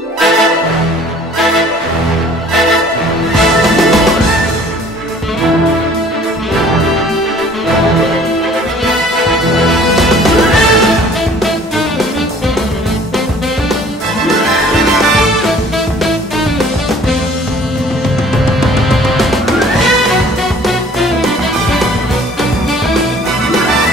Bye.